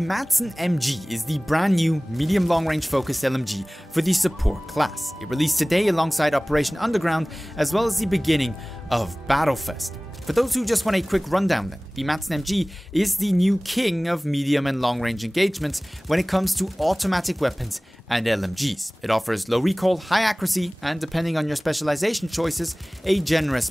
The Madsen MG is the brand new medium long range focused LMG for the support class. It released today alongside Operation Underground as well as the beginning of Battlefest. For those who just want a quick rundown then, the Madsen MG is the new king of medium and long range engagements when it comes to automatic weapons and LMGs. It offers low recoil, high accuracy, and depending on your specialization choices, a generous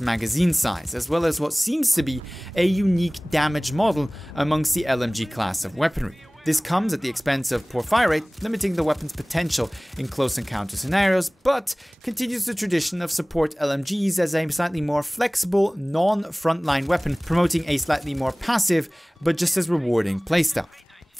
magazine size, as well as what seems to be a unique damage model amongst the LMG class of weaponry. This comes at the expense of poor fire rate, limiting the weapon's potential in close encounter scenarios, but continues the tradition of support LMGs as a slightly more flexible, non-frontline weapon, promoting a slightly more passive, but just as rewarding playstyle.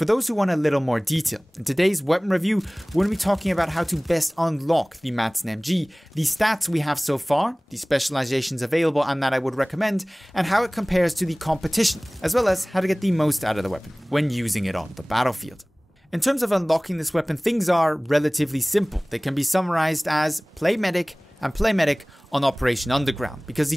For those who want a little more detail, in today's weapon review, we're going to be talking about how to best unlock the Madsen MG, the stats we have so far, the specializations available and that I would recommend, and how it compares to the competition, as well as how to get the most out of the weapon when using it on the battlefield. In terms of unlocking this weapon, things are relatively simple. They can be summarized as play medic, and play medic on Operation Underground, because the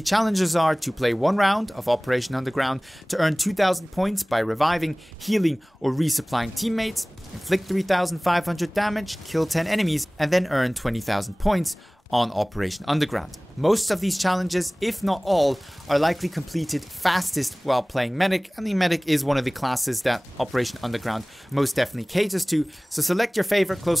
challenges are to play one round of Operation Underground to earn 2000 points by reviving, healing, or resupplying teammates, inflict 3500 damage, kill 10 enemies, and then earn 20,000 points on Operation Underground. Most of these challenges, if not all, are likely completed fastest while playing Medic, and the Medic is one of the classes that Operation Underground most definitely caters to, so select your favorite close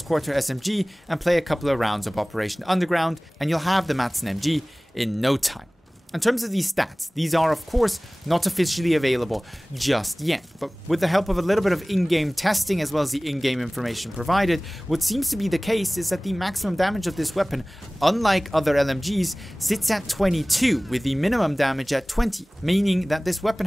quarter SMG and play a couple of rounds of Operation Underground, and you'll have the Madsen MG in no time. In terms of these stats, these are of course not officially available just yet, but with the help of a little bit of in-game testing as well as the in-game information provided, what seems to be the case is that the maximum damage of this weapon, unlike other LMGs, sits at 22 with the minimum damage at 20, meaning that this weapon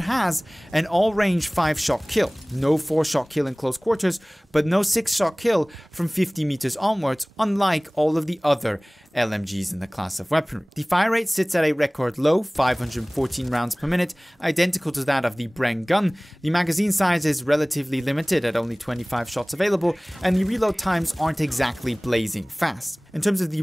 has an all-range 5-shot kill, no 4-shot kill in close quarters, but no 6-shot kill from 50 meters onwards, unlike all of the other LMGs in the class of weaponry. The fire rate sits at a record low, 514 rounds per minute, identical to that of the Bren gun. The magazine size is relatively limited at only 25 shots available, and the reload times aren't exactly blazing fast. In terms of the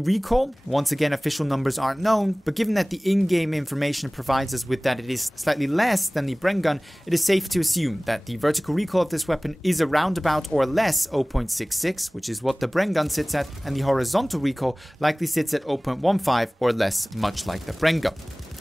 recoil, once again official numbers aren't known, but given that the in-game information provides us with that it is slightly less than the Bren gun, it is safe to assume that the vertical recoil of this weapon is around about or less 0.66, which is what the Bren gun sits at, and the horizontal recoil likely sits at 0.15 or less, much like the Bren gun.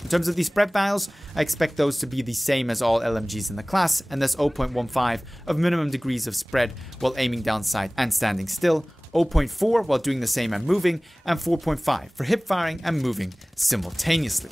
In terms of the spread values, I expect those to be the same as all LMGs in the class, and thus 0.15 of minimum degrees of spread while aiming down sight and standing still, 0.4 while doing the same and moving, and 4.5 for hip firing and moving simultaneously.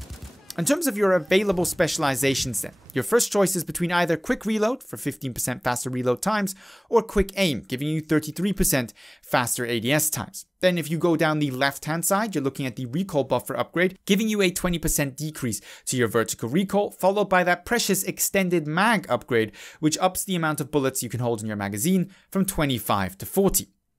In terms of your available specializations then, your first choice is between either quick reload for 15% faster reload times or quick aim, giving you 33% faster ADS times. Then if you go down the left hand side, you're looking at the recoil buffer upgrade, giving you a 20% decrease to your vertical recoil, followed by that precious extended mag upgrade, which ups the amount of bullets you can hold in your magazine from 25 to 40.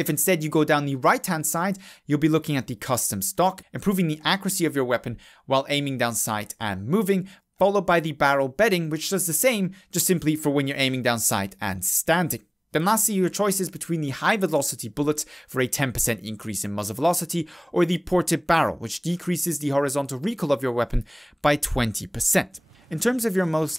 If instead you go down the right hand side, you'll be looking at the custom stock, improving the accuracy of your weapon while aiming down sight and moving, followed by the barrel bedding, which does the same, just simply for when you're aiming down sight and standing. Then lastly, your choice is between the high velocity bullets for a 10% increase in muzzle velocity, or the ported barrel, which decreases the horizontal recoil of your weapon by 20%. In terms of your most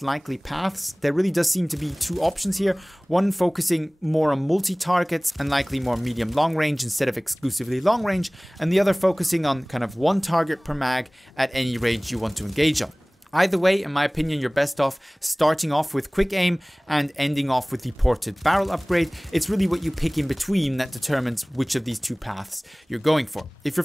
likely paths, there really does seem to be two options here. One focusing more on multi-targets and likely more medium-long range instead of exclusively long range, and the other focusing on kind of one target per mag at any range you want to engage on. Either way, in my opinion, you're best off starting off with quick aim and ending off with the ported barrel upgrade. It's really what you pick in between that determines which of these two paths you're going for. If you're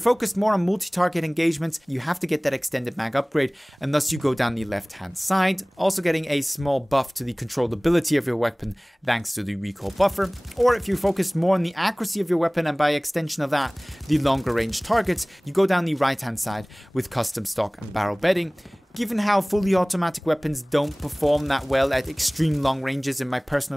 focused more on multi-target engagements, you have to get that extended mag upgrade and thus you go down the left hand side, also getting a small buff to the controllability of your weapon thanks to the recoil buffer. Or if you're focused more on the accuracy of your weapon and by extension of that, the longer range targets, you go down the right hand side with custom stock and barrel bedding. Given how fully automatic weapons don't perform that well at extreme long ranges in my personal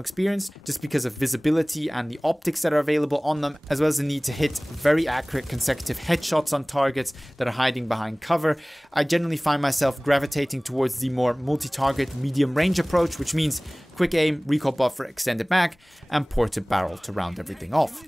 experience, just because of visibility and the optics that are available on them, as well as the need to hit very accurate consecutive headshots on targets that are hiding behind cover, I generally find myself gravitating towards the more multi-target medium range approach, which means quick aim, recoil buffer, extended mag, and ported barrel to round everything off.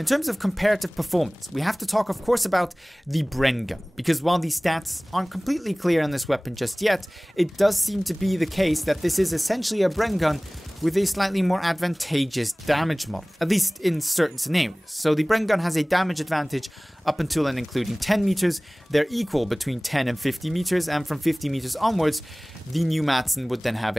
In terms of comparative performance, we have to talk of course about the Bren gun, because while the stats aren't completely clear on this weapon just yet, it does seem to be the case that this is essentially a Bren gun with a slightly more advantageous damage model, at least in certain scenarios. So the Bren gun has a damage advantage up until and including 10 meters, they're equal between 10 and 50 meters, and from 50 meters onwards, the new Madsen would then have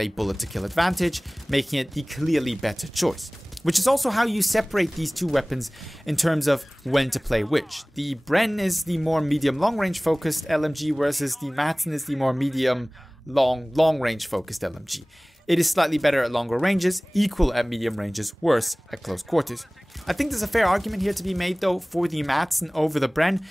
a bullet to kill advantage, making it the clearly better choice which is also how you separate these two weapons in terms of when to play which. The Bren is the more medium long range focused LMG, whereas the Madsen is the more medium long long range focused LMG. It is slightly better at longer ranges, equal at medium ranges, worse at close quarters. I think there's a fair argument here to be made though for the Madsen over the Bren,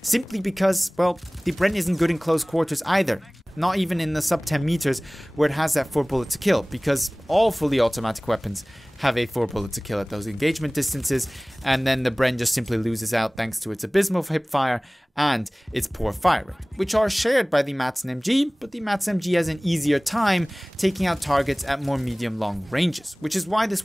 simply because, well, the Bren isn't good in close quarters either not even in the sub 10 meters where it has that 4 bullet to kill, because all fully automatic weapons have a 4 bullet to kill at those engagement distances, and then the Bren just simply loses out thanks to its abysmal hip fire and its poor fire rate, which are shared by the Madsen MG, but the Madsen MG has an easier time taking out targets at more medium long ranges, which is why this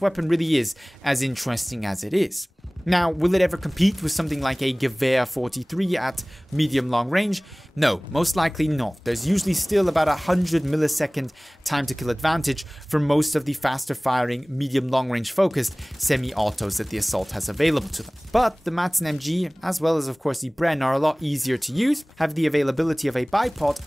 weapon really is as interesting as it is. Now, will it ever compete with something like a Gewehr 43 at medium long range? No, most likely not. There's usually still about a 100 millisecond time to kill advantage for most of the faster firing medium long range focused semi-autos that the Assault has available to them. But the Madsen MG, as well as of course the Bren, are a lot easier to use, have the availability of a bipod,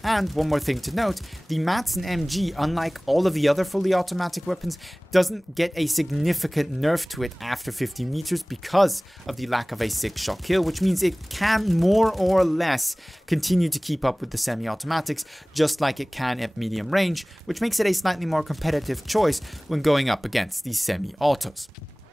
and one more thing to note, the Madsen MG, unlike all of the other fully automatic weapons, doesn't get a significant nerf to it after 50 meters because of the lack of a 6 shot kill, which means it can more or less continue to keep up with the semi-automatics, just like it can at medium range, which makes it a slightly more competitive choice when going up against these semi-autos.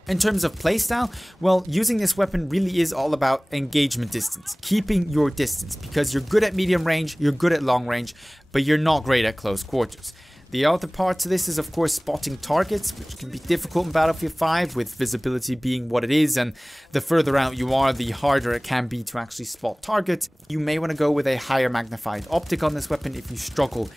In terms of playstyle, well, using this weapon really is all about engagement distance, keeping your distance, because you're good at medium range, you're good at long range, but you're not great at close quarters. The other part to this is of course spotting targets, which can be difficult in Battlefield 5 with visibility being what it is and the further out you are the harder it can be to actually spot targets. You may want to go with a higher magnified optic on this weapon if you struggle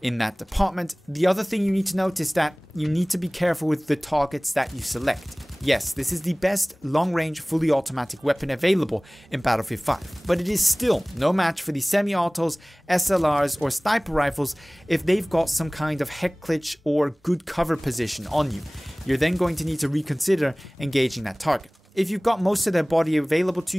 in that department. The other thing you need to note is that you need to be careful with the targets that you select. Yes, this is the best long-range fully automatic weapon available in Battlefield 5, but it is still no match for the semi-autos, SLRs or sniper rifles if they've got some kind of head glitch or good cover position on you. You're then going to need to reconsider engaging that target. If you've got most of their body available to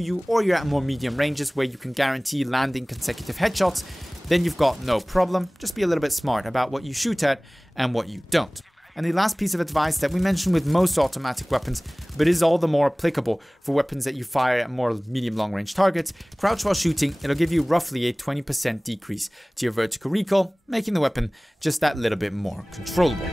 you or you're at more medium ranges where you can guarantee landing consecutive headshots, then you've got no problem. Just be a little bit smart about what you shoot at and what you don't. And the last piece of advice that we mentioned with most automatic weapons, but is all the more applicable for weapons that you fire at more medium long range targets, crouch while shooting, it'll give you roughly a 20% decrease to your vertical recoil, making the weapon just that little bit more controllable.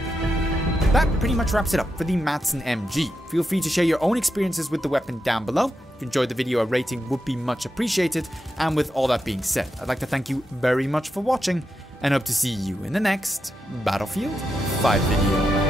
That pretty much wraps it up for the Madsen MG. Feel free to share your own experiences with the weapon down below. If you enjoyed the video, a rating would be much appreciated. And with all that being said, I'd like to thank you very much for watching and hope to see you in the next Battlefield 5 video.